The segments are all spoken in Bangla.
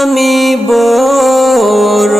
আমি বড়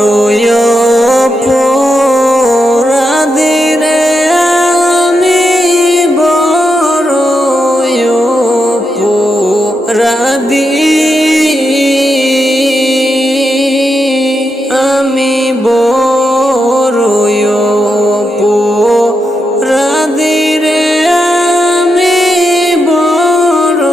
পোরাদের আমি বড় পোরাদি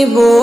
يصيبون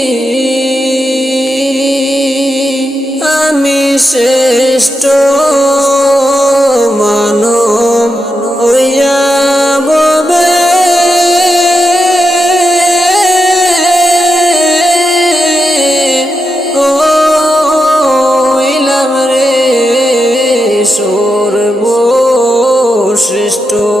do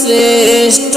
শ্রেষ্ঠ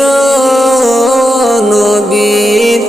নবীর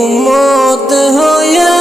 উম্মত হইয়া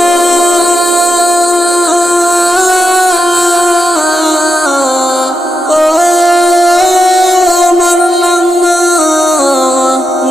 মারলাম না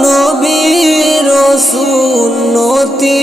নবীর সুন্নতি।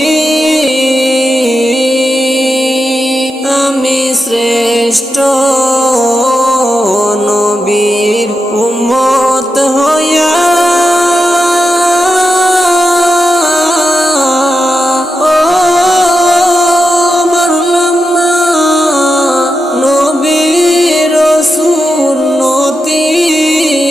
আমি শ্রেষ্ঠ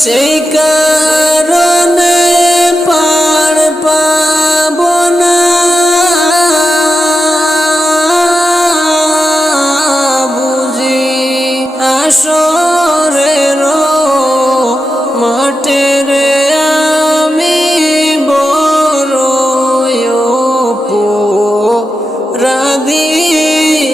سے